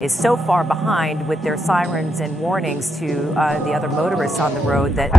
is so far behind with their sirens and warnings to uh, the other motorists on the road that